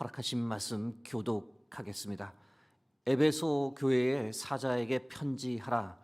허락하신 말씀 교독하겠습니다. 에베소 교회의 사자에게 편지하라.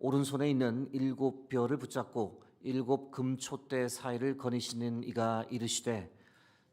오른손에 있는 일곱 별을 붙잡고 일곱 금촛대 사이를 거니시는 이가 이르시되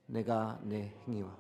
내가 내 행위와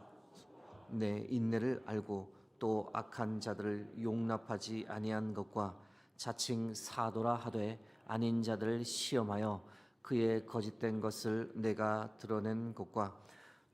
내 인내를 알고 또 악한 자들을 용납하지 아니한 것과 자칭 사도라 하되 아닌 자들을 시험하여 그의 거짓된 것을 내가 드러낸 것과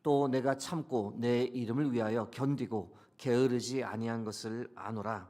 또 내가 참고 내 이름을 위하여 견디고 게으르지 아니한 것을 아노라.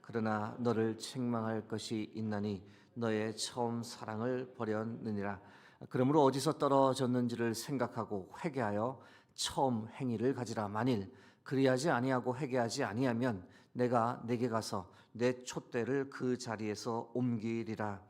그러나 너를 책망할 것이 있나니 너의 처음 사랑을 버렸느니라. 그러므로 어디서 떨어졌는지를 생각하고 회개하여 처음 행위를 가지라 만일 그리하지 아니하고 회개하지 아니하면 내가 내게 가서 내 촛대를 그 자리에서 옮기리라.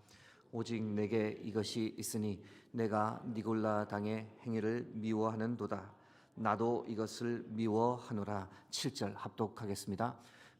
오직 내게 이것이 있으니 내가 니골라 당의 행위를 미워하는도다 나도 이것을 미워하노라 7절 합독하겠습니다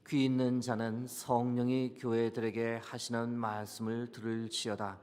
귀 있는 자는 성령이 교회들에게 하시는 말씀을 들을지어다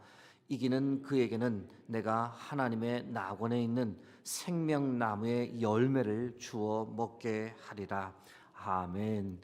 이기는 그에게는 내가 하나님의 낙원에 있는 생명나무의 열매를 주어 먹게 하리라. 아멘.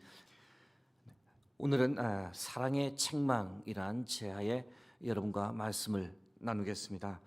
오늘은 아, 사랑의 책망이란 제하에 여러분과 말씀을 나누겠습니다.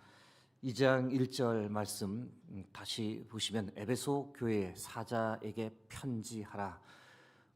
2장 1절 말씀 음, 다시 보시면 에베소 교회 사자에게 편지하라.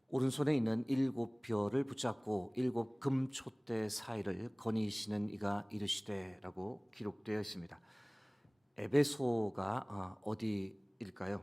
오른손에 있는 일곱 별을 붙잡고 일곱 금촛대 사이를 거니시는 이가 이르시되라고 기록되어 있습니다. 에베소가 어, 어디일까요?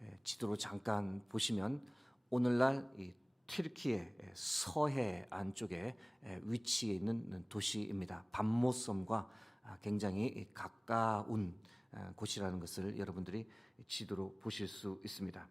에, 지도로 잠깐 보시면 오늘날 이 튀르키의 서해 안쪽에 에, 위치해 있는 도시입니다. 밤모섬과 아, 굉장히 가까운 아, 곳이라는 것을 여러분들이 지도로 보실 수 있습니다.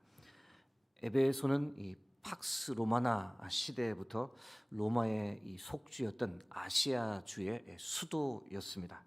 에베소는 이 팍스 로마나 시대부터 로마의 이 속주였던 아시아 주의 수도였습니다.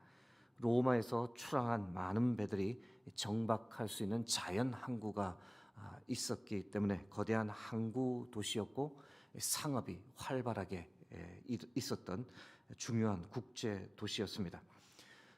로마에서 출항한 많은 배들이 정박할 수 있는 자연 항구가 아, 있었기 때문에 거대한 항구 도시였고 상업이 활발하게 있었던 중요한 국제 도시였습니다.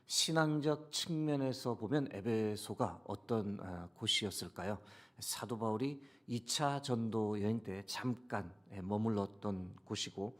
신앙적 측면에서 보면 에베소가 어떤 아, 곳이었을까요? 사도 바울이 2차 전도 여행 때 잠깐 머물렀던 곳이고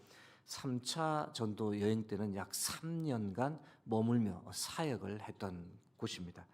3차 전도 여행 때는 약 3년간 머물며 사역을 했던 곳입니다.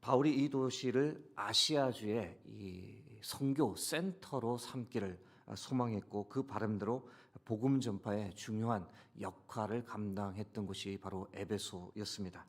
바울이 이 도시를 아시아주의 이 선교 센터로 삼기를 소망했고 그 바람대로 복음 전파에 중요한 역할을 감당했던 곳이 바로 에베소였습니다.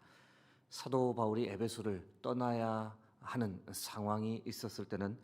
사도 바울이 에베소를 떠나야 하는 상황이 있었을 때는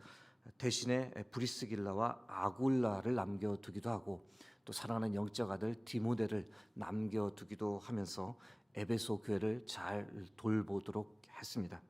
대신에 브리스길라와 아굴라를 남겨두기도 하고 또 사랑하는 영적 아들 디모데를 남겨두기도 하면서 에베소 교회를 잘 돌보도록 했습니다.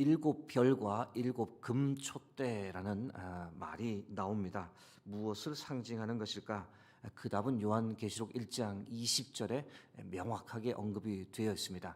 일곱 별과 일곱 금촛대라는 아, 말이 나옵니다. 무엇을 상징하는 것일까? 그 답은 요한계시록 1장 20절에 명확하게 언급이 되어 있습니다.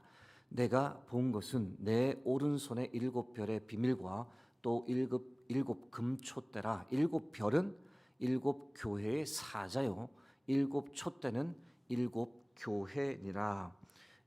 내가 본 것은 내 오른손에 일곱 별의 비밀과 또 일곱, 일곱 금촛대라. 일곱 별은 일곱 교회의 사자요. 일곱 촛대는 일곱 교회니라.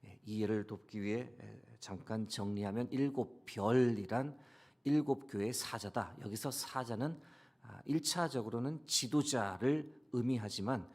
예, 이해를 돕기 위해 잠깐 정리하면 일곱 별이란 일곱 교회의 사자다. 여기서 사자는 1차적으로는 아, 지도자를 의미하지만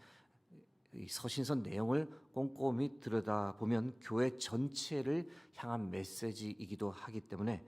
서신선 내용을 꼼꼼히 들여다보면 교회 전체를 향한 메시지이기도 하기 때문에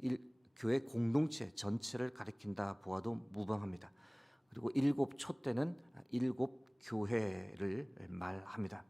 일, 교회 공동체 전체를 가리킨다 보아도 무방합니다. 그리고 일곱 촛대는 일곱 교회를 말합니다.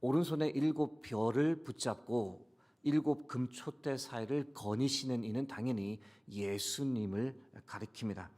오른손에 일곱 별을 붙잡고 일곱 금촛대 사이를 거니시는 이는 당연히 예수님을 가리킵니다.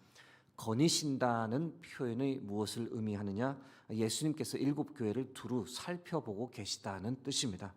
거니신다는 표현이 무엇을 의미하느냐? 예수님께서 일곱 교회를 두루 살펴보고 계시다는 뜻입니다.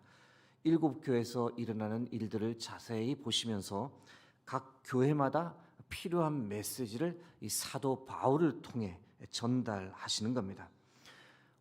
일곱 교회에서 일어나는 일들을 자세히 보시면서 각 교회마다 필요한 메시지를 이 사도 바울을 통해 전달하시는 겁니다.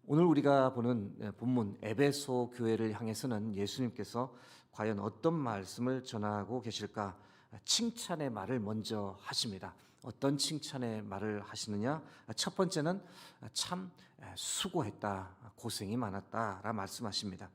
오늘 우리가 보는 본문 에베소 교회를 향해서는 예수님께서 과연 어떤 말씀을 전하고 계실까? 칭찬의 말을 먼저 하십니다. 어떤 칭찬의 말을 하시느냐? 첫 번째는 참 수고했다, 고생이 많았다라 말씀하십니다.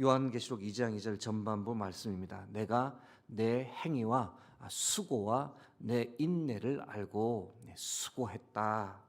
요한계시록 2장 2절 전반부 말씀입니다. 내가 내 행위와 아, 수고와 내 인내를 알고 네, 수고했다.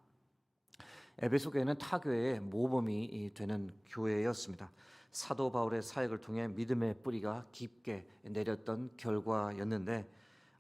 에베소 교회는 타교의 모범이 되는 교회였습니다. 사도 바울의 사역을 통해 믿음의 뿌리가 깊게 내렸던 결과였는데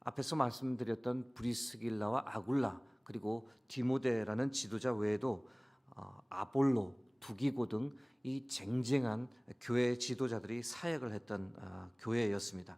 앞에서 말씀드렸던 브리스길라와 아굴라 그리고 디모데라는 지도자 외에도 어, 아볼로, 두기고 등 이 쟁쟁한 교회 지도자들이 사역을 했던 어, 교회였습니다.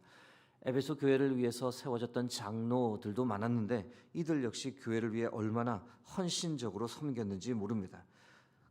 에베소 교회를 위해서 세워졌던 장로들도 많았는데 이들 역시 교회를 위해 얼마나 헌신적으로 섬겼는지 모릅니다.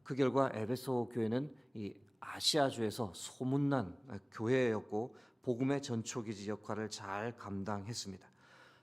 그 결과 에베소 교회는 이 아시아주에서 소문난 교회였고 복음의 전초기지 역할을 잘 감당했습니다.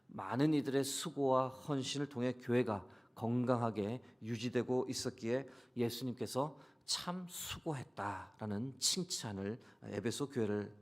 많은 이들의 수고와 헌신을 통해 교회가 건강하게 유지되고 있었기에 예수님께서 참 수고했다라는 칭찬을 에베소 교회를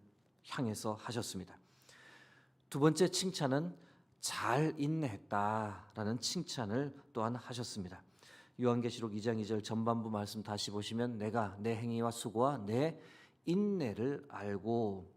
향해서 하셨습니다. 두 번째 칭찬은 잘 인내했다라는 칭찬을 또한 하셨습니다. 요한계시록 2장 2절 전반부 말씀 다시 보시면 내가 내 행위와 수고와 내 인내를 알고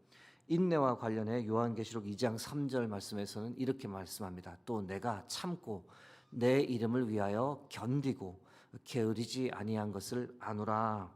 인내와 관련해 요한계시록 2장 3절 말씀에서는 이렇게 말씀합니다. 또 내가 참고 내 이름을 위하여 견디고 게으르지 아니한 것을 아노라.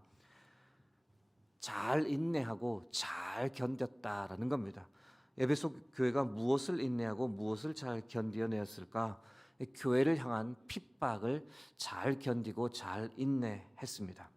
잘 인내하고 잘 견뎠다라는 겁니다. 에베소 교회가 무엇을 인내하고 무엇을 잘 견디어내었을까? 교회를 향한 핍박을 잘 견디고 잘 인내했습니다.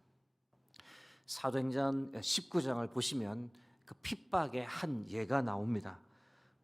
사도행전 19장을 보시면 그 핍박의 한 예가 나옵니다.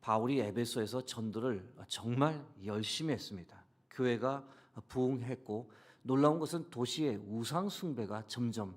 바울이 에베소에서 전도를 정말 열심히 했습니다. 교회가 부흥했고 놀라운 것은 도시의 우상 숭배가 점점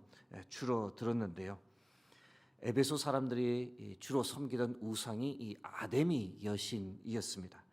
줄어들었는데요. 에베소 사람들이 주로 섬기던 우상이 이 아데미 여신이었습니다.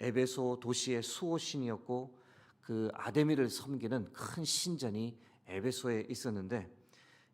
에베소 도시의 수호신이었고 그 아데미를 섬기는 큰 신전이 에베소에 있었는데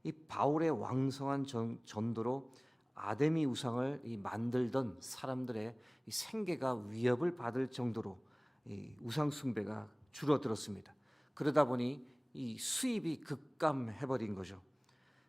이 바울의 왕성한 전, 전도로 아데미 우상을 이 만들던 사람들의 이 생계가 위협을 받을 정도로 이 우상 숭배가 줄어들었습니다. 그러다 보니 이 수입이 급감해 버린 거죠.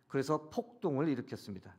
그래서 폭동을 일으켰습니다.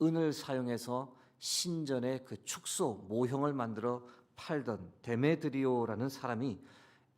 은을 사용해서 신전의 그 축소 모형을 만들어 팔던 데메드리오라는 사람이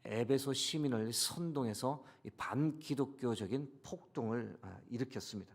에베소 시민을 선동해서 반기독교적인 폭동을 아, 일으켰습니다.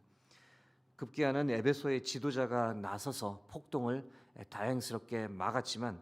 급기야는 에베소의 지도자가 나서서 폭동을 다행스럽게 막았지만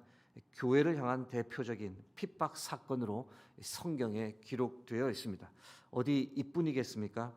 교회를 향한 대표적인 핍박 사건으로 성경에 기록되어 있습니다. 어디 이뿐이겠습니까?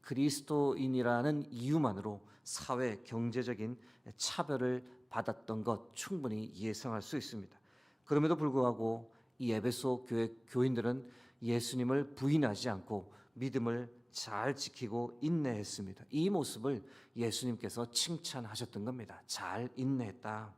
그리스도인이라는 이유만으로 사회 경제적인 차별을 받았던 것 충분히 예상할 수 있습니다. 그럼에도 불구하고 이 에베소 교회 교인들은 예수님을 부인하지 않고 믿음을 잘 지키고 인내했습니다. 이 모습을 예수님께서 칭찬하셨던 겁니다. 잘 인내했다.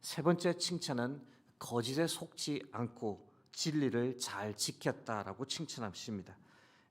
세 번째 칭찬은 거짓에 속지 않고 진리를 잘 지켰다라고 칭찬하십니다.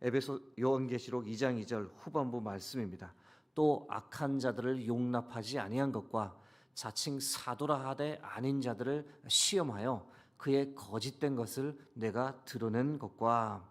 에베소 요한계시록 2장 2절 후반부 말씀입니다. 또 악한 자들을 용납하지 아니한 것과 자칭 사도라 하되 아닌 자들을 시험하여 그의 거짓된 것을 내가 드러낸 것과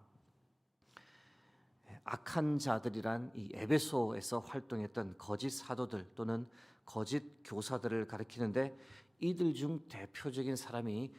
악한 자들이란 이 에베소에서 활동했던 거짓 사도들 또는 거짓 교사들을 가리키는데 이들 중 대표적인 사람이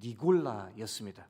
니골라였습니다.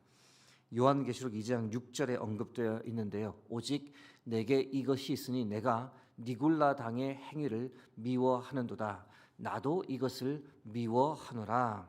요한계시록 2장 6절에 언급되어 있는데요. 오직 내게 이것이 있으니 내가 니골라 당의 행위를 미워하는도다. 나도 이것을 미워하노라.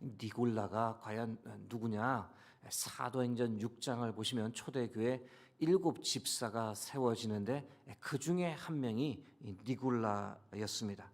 니골라가 과연 누구냐? 사도행전 6장을 보시면 초대교회 일곱 집사가 세워지는데 그 중에 한 명이 니골라였습니다.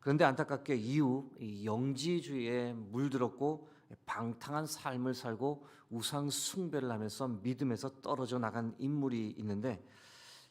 그런데 안타깝게 이후 영지주의에 물들었고 방탕한 삶을 살고 우상 숭배를 하면서 믿음에서 떨어져 나간 인물이 있는데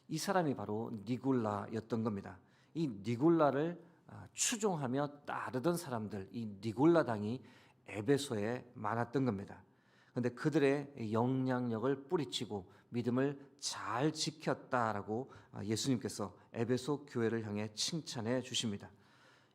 이 사람이 바로 니골라였던 겁니다. 이 니골라를 아, 추종하며 따르던 사람들, 이 니골라 당이 에베소에 많았던 겁니다. 그런데 그들의 영향력을 뿌리치고 믿음을 잘 지켰다라고 아, 예수님께서 에베소 교회를 향해 칭찬해 주십니다.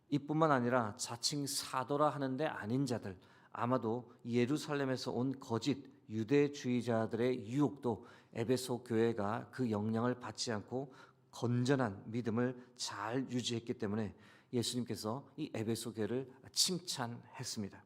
이뿐만 아니라 자칭 사도라 하는데 아닌 자들 아마도 예루살렘에서 온 거짓 유대주의자들의 유혹도 에베소 교회가 그 영향을 받지 않고 건전한 믿음을 잘 유지했기 때문에 예수님께서 이 에베소 교회를 칭찬했습니다.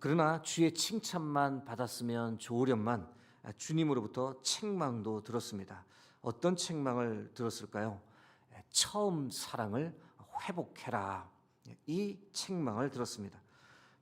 그러나 주의 칭찬만 받았으면 좋으련만 주님으로부터 책망도 들었습니다. 어떤 책망을 들었을까요? 처음 사랑을 회복해라. 이 책망을 들었습니다.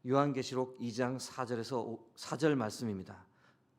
요한계시록 2장 4절에서 4절 말씀입니다.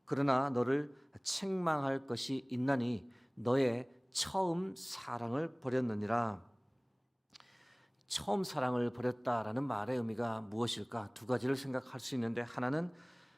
그러나 너를 책망할 것이 있나니 너의 처음 사랑을 버렸느니라. 처음 사랑을 버렸다라는 말의 의미가 무엇일까? 두 가지를 생각할 수 있는데 하나는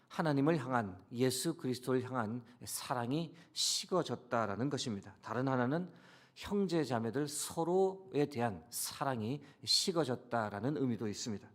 하나님을 향한 예수 그리스도를 향한 사랑이 식어졌다라는 것입니다. 다른 하나는 형제 자매들 서로에 대한 사랑이 식어졌다라는 의미도 있습니다.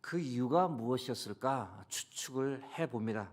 그 이유가 무엇이었을까 추측을 해 봅니다.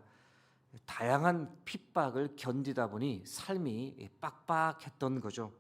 다양한 핍박을 견디다 보니 삶이 빡빡했던 거죠.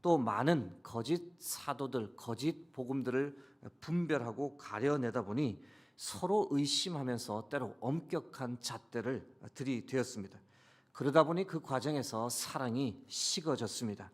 또 많은 거짓 사도들, 거짓 복음들을 분별하고 가려내다 보니 서로 의심하면서 때로 엄격한 잣대를 들이대었습니다. 그러다 보니 그 과정에서 사랑이 식어졌습니다.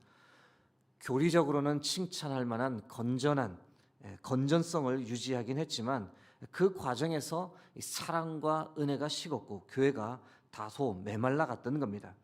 교리적으로는 칭찬할 만한 건전한 예, 건전성을 유지하긴 했지만 그 과정에서 사랑과 은혜가 식었고 교회가 다소 메말라 갔던 겁니다.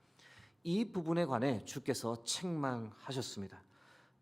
이 부분에 관해 주께서 책망하셨습니다.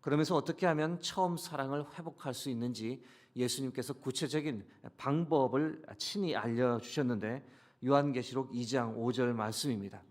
그러면서 어떻게 하면 처음 사랑을 회복할 수 있는지 예수님께서 구체적인 방법을 친히 알려주셨는데 요한계시록 2장 5절 말씀입니다.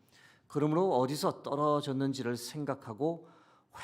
그러므로 어디서 떨어졌는지를 생각하고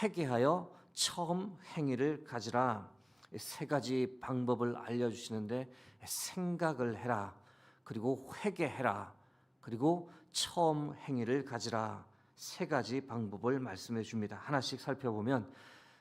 회개하여 처음 행위를 가지라. 세 가지 방법을 알려주시는데 생각을 해라. 그리고 회개해라. 그리고 처음 행위를 가지라. 세 가지 방법을 말씀해 줍니다. 하나씩 살펴보면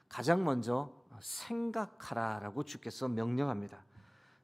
가장 먼저 생각하라라고 주께서 명령합니다.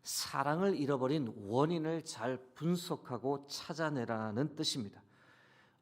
사랑을 잃어버린 원인을 잘 분석하고 찾아내라는 뜻입니다.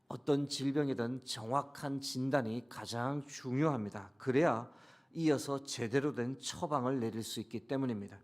어떤 질병이든 정확한 진단이 가장 중요합니다. 그래야 이어서 제대로 된 처방을 내릴 수 있기 때문입니다.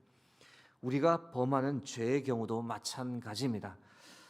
우리가 범하는 죄의 경우도 마찬가지입니다.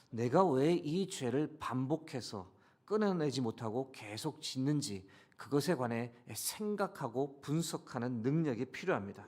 내가 왜 이 죄를 반복해서 끊어내지 못하고 계속 짓는지 그것에 관해 생각하고 분석하는 능력이 필요합니다.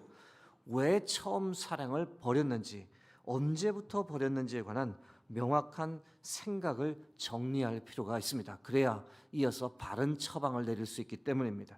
왜 처음 사랑을 버렸는지, 언제부터 버렸는지에 관한 명확한 생각을 정리할 필요가 있습니다. 그래야 이어서 바른 처방을 내릴 수 있기 때문입니다.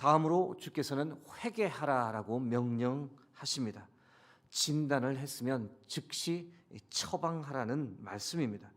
다음으로 주께서는 회개하라라고 명령하십니다. 진단을 했으면 즉시 처방하라는 말씀입니다.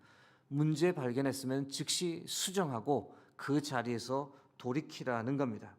문제 발견했으면 즉시 수정하고 그 자리에서 돌이키라는 겁니다.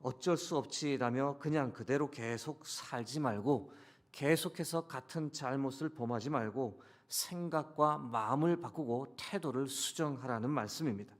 어쩔 수 없지라며 그냥 그대로 계속 살지 말고 계속해서 같은 잘못을 범하지 말고 생각과 마음을 바꾸고 태도를 수정하라는 말씀입니다.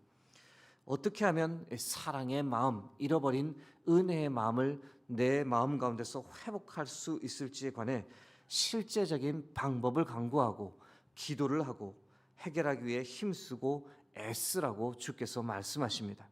어떻게 하면 사랑의 마음, 잃어버린 은혜의 마음을 내 마음 가운데서 회복할 수 있을지에 관해 실제적인 방법을 강구하고 기도를 하고 해결하기 위해 힘쓰고 애쓰라고 주께서 말씀하십니다.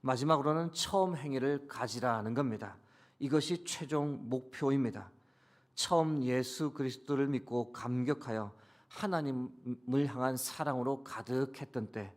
마지막으로는 처음 행위를 가지라는 겁니다. 이것이 최종 목표입니다. 처음 예수 그리스도를 믿고 감격하여 하나님을 향한 사랑으로 가득했던 때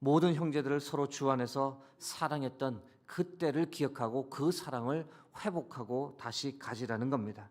모든 형제들을 서로 주 안에서 사랑했던 그때를 기억하고 그 사랑을 회복하고 다시 가지라는 겁니다.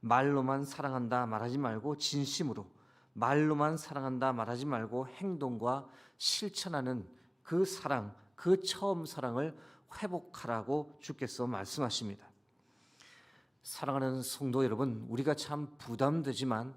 말로만 사랑한다 말하지 말고 진심으로 말로만 사랑한다 말하지 말고 행동과 실천하는 그 사랑, 그 처음 사랑을 회복하라고 주께서 말씀하십니다. 사랑하는 성도 여러분, 우리가 참 부담되지만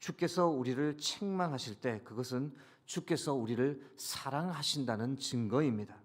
주께서 우리를 책망하실 때 그것은 주께서 우리를 사랑하신다는 증거입니다.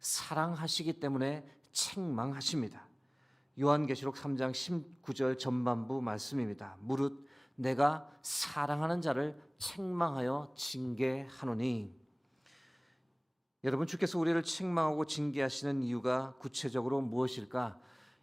사랑하시기 때문에 책망하십니다. 요한계시록 3장 19절 전반부 말씀입니다. 무릇 내가 사랑하는 자를 책망하여 징계하노니 여러분 주께서 우리를 책망하고 징계하시는 이유가 구체적으로 무엇일까?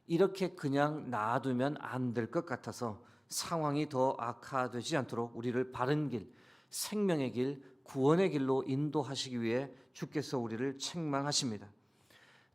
이렇게 그냥 놔두면 안 될 것 같아서 상황이 더 악화되지 않도록 우리를 바른 길, 생명의 길, 구원의 길로 인도하시기 위해 주께서 우리를 책망하십니다.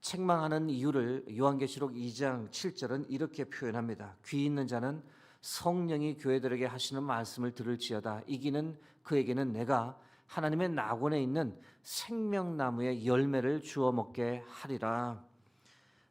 책망하는 이유를 요한계시록 2장 7절은 이렇게 표현합니다. 귀 있는 자는 성령이 교회들에게 하시는 말씀을 들을지어다 이기는 그에게는 내가 하나님의 낙원에 있는 생명나무의 열매를 주워 먹게 하리라.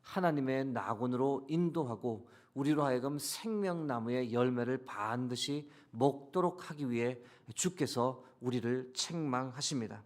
하나님의 낙원으로 인도하고 우리로 하여금 생명나무의 열매를 반드시 먹도록 하기 위해 주께서 우리를 책망하십니다.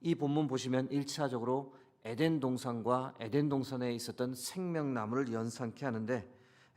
이 본문 보시면 1차적으로 에덴 동산과 에덴 동산에 있었던 생명나무를 연상케 하는데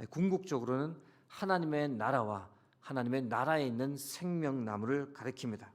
궁극적으로는 하나님의 나라와 하나님의 나라에 있는 생명나무를 가리킵니다.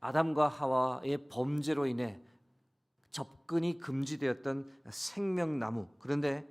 아담과 하와의 범죄로 인해 접근이 금지되었던 생명나무. 그런데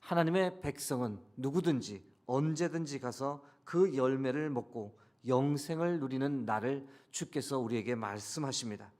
하나님의 백성은 누구든지 언제든지 가서 그 열매를 먹고 영생을 누리는 날을 주께서 우리에게 말씀하십니다.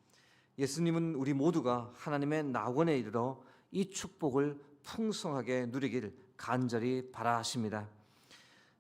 예수님은 우리 모두가 하나님의 낙원에 이르러 이 축복을 풍성하게 누리기를 간절히 바라십니다.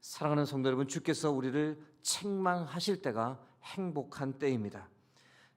사랑하는 성도 여러분, 주께서 우리를 책망하실 때가 행복한 때입니다.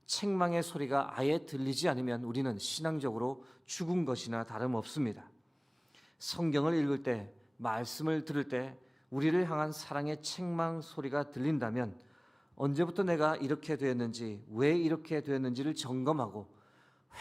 책망의 소리가 아예 들리지 않으면 우리는 신앙적으로 죽은 것이나 다름없습니다. 성경을 읽을 때, 말씀을 들을 때 우리를 향한 사랑의 책망 소리가 들린다면 언제부터 내가 이렇게 되었는지, 왜 이렇게 되었는지를 점검하고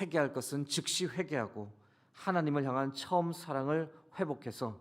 회개할 것은 즉시 회개하고 하나님을 향한 처음 사랑을 회복해서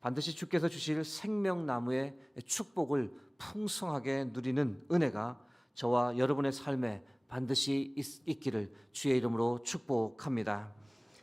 반드시 주께서 주실 생명나무의 축복을 풍성하게 누리는 은혜가 저와 여러분의 삶에 반드시 있, 있기를 주의 이름으로 축복합니다.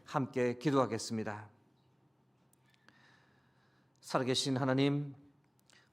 함께 기도하겠습니다. 살아계신 하나님,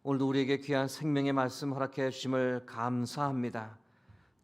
오늘도 우리에게 귀한 생명의 말씀 허락해 주심을 감사합니다.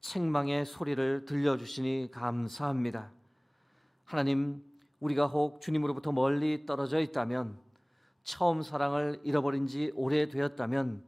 책망의 소리를 들려주시니 감사합니다. 하나님, 우리가 혹 주님으로부터 멀리 떨어져 있다면, 처음 사랑을 잃어버린 지 오래되었다면,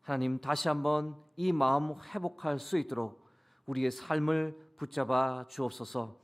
하나님 다시 한번 이 마음 회복할 수 있도록 우리의 삶을 붙잡아 주옵소서.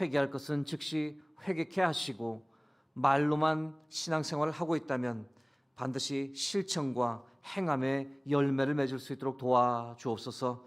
회개할 것은 즉시 회개케 하시고 말로만 신앙생활을 하고 있다면 반드시 실천과 행함의 열매를 맺을 수 있도록 도와 주옵소서.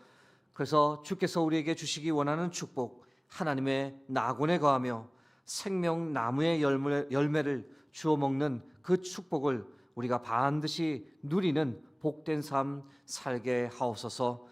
그래서 주께서 우리에게 주시기 원하는 축복 하나님의 낙원에 거하며 생명 나무의 열매를 주어 먹는 그 축복을 우리가 반드시 누리는 복된 삶 살게 하옵소서.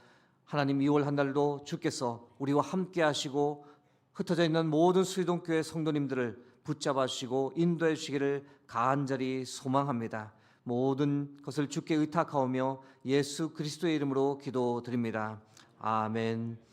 하나님 2월 한 달도 주께서 우리와 함께 하시고 흩어져 있는 모든 수의동교회 성도님들을 붙잡아 주시고 인도해 주시기를 간절히 소망합니다. 모든 것을 주께 의탁하오며 예수 그리스도의 이름으로 기도드립니다. 아멘.